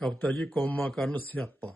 ਕਵਤਾ ਜੀ ਕੌਮਾਂ ਕਰਨ ਸਿਆਪਾ।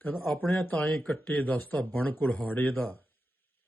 ਕਹਿੰਦਾ, ਆਪਣੇ ਤਾਏ ਕੱਟੇ ਦਸਤਾ ਬਣ ਕੁਲਹਾੜੇ ਦਾ,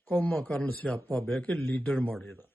ਕੌਮਾਂ ਕਰਨ ਸਿਆਪਾ ਬਹਿ ਕੇ ਲੀਡਰ ਮਾੜੇ ਦਾ।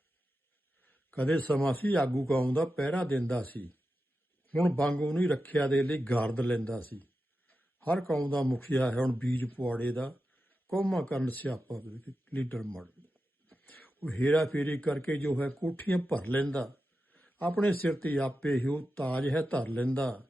ਕਦੇ ਸਮਾਂ ਸੀ ਆਗੂ ਕੌਮ ਦਾ ਪਹਿਰਾ ਦਿੰਦਾ ਸੀ, ਹੁਣ ਬੰਗ ਉਹਨੂੰ ਹੀ ਰੱਖਿਆ ਦੇ ਲਈ ਗਾਰਦ ਲੈਂਦਾ ਸੀ। ਹਰ ਕੌਮ ਦਾ ਮੁਖੀਆ ਹੈ ਹੁਣ ਬੀਜ ਪੁਆੜੇ ਦਾ, ਕੌਮਾਂ ਕਰਨ ਸਿਆਪਾ ਬਹਿ ਕੇ ਲੀਡਰ ਮਾੜੇ ਦਾ। ਉਹ ਹੇਰਾ ਫੇਰੀ ਕਰਕੇ ਜੋ ਹੈ ਕੋਠੀਆਂ ਭਰ ਲੈਂਦਾ, ਆਪਣੇ ਸਿਰ ਤੇ ਆਪੇ ਹੀ ਉਹ ਤਾਜ ਹੈ ਧਰ ਲੈਂਦਾ।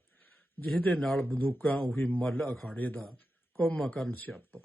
ਜਿਸ ਦੇ ਨਾਲ ਬੰਦੂਕਾਂ ਉਹੀ ਮੱਲ ਅਖਾੜੇ ਦਾ ਕੌਮਾਂ ਕਰਨ ਸਿਆਪਾ।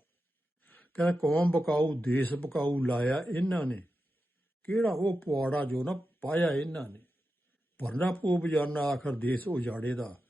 ਕਹਿੰਦਾ, ਕੌਮ ਬਕਾਊ, ਦੇਸ਼ ਬਕਾਊ ਲਾਇਆ ਇਹਨਾਂ ਨੇ। ਕਿਹੜਾ ਉਹ ਪੁਆੜਾ ਜੋ ਨਾ ਪਾਇਆ ਇਹਨਾਂ ਨੇ। ਭਰਨਾ ਪੂ ਬਜਾਨਾ, ਆਖਰ ਦੇਸ਼ ਉਜਾੜੇ ਦਾ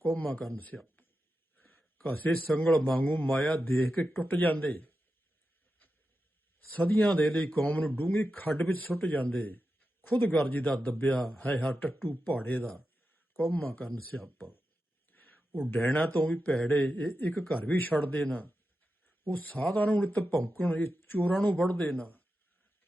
ਕੌਮਾਂ ਕਰਨ ਸਿਆਪਾ। ਕਾਸੇ ਸੰਗਲ ਵਾਂਗੂ ਮਾਇਆ ਦੇਖ ਕੇ ਟੁੱਟ ਜਾਂਦੇ। ਸਦੀਆਂ ਦੇ ਲਈ ਕੌਮ ਨੂੰ ਡੂੰਘੀ ਖੱਡ ਵਿੱਚ ਸੁੱਟ ਜਾਂਦੇ। ਖੁਦ ਗਰਜੀ ਦਾ ਦੱਬਿਆ ਹੈ ਹਰ ਟੱਟੂ ਪਹਾੜੇ ਦਾ ਕੌਮਾਂ ਕਰਨ ਸਿਆਪਾ। ਉਹ ਡੈਣਾ ਤੋਂ ਵੀ ਭੈੜੇ, ਇਹ ਇੱਕ ਘਰ ਵੀ ਛੱਡਦੇ ਨਾ। ਉਹ ਸਾਧਾਂ ਨੂੰ ਨਿਤ ਭੌਂਕਣ, ਇਹ ਚੋਰਾਂ ਨੂੰ ਵੜਦੇ ਨਾ।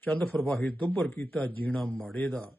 ਚੰਦ ਫਰਵਾਹੀ ਦੁੱਬਰ ਕੀਤਾ ਜੀਣਾ ਮਾੜੇ ਦਾ।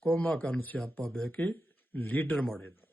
ਕੌਮਾਂ ਕਰਨ ਸਿਆਪਾ ਬਹਿ ਕੇ ਲੀਡਰ ਮਾੜੇ ਦਾ।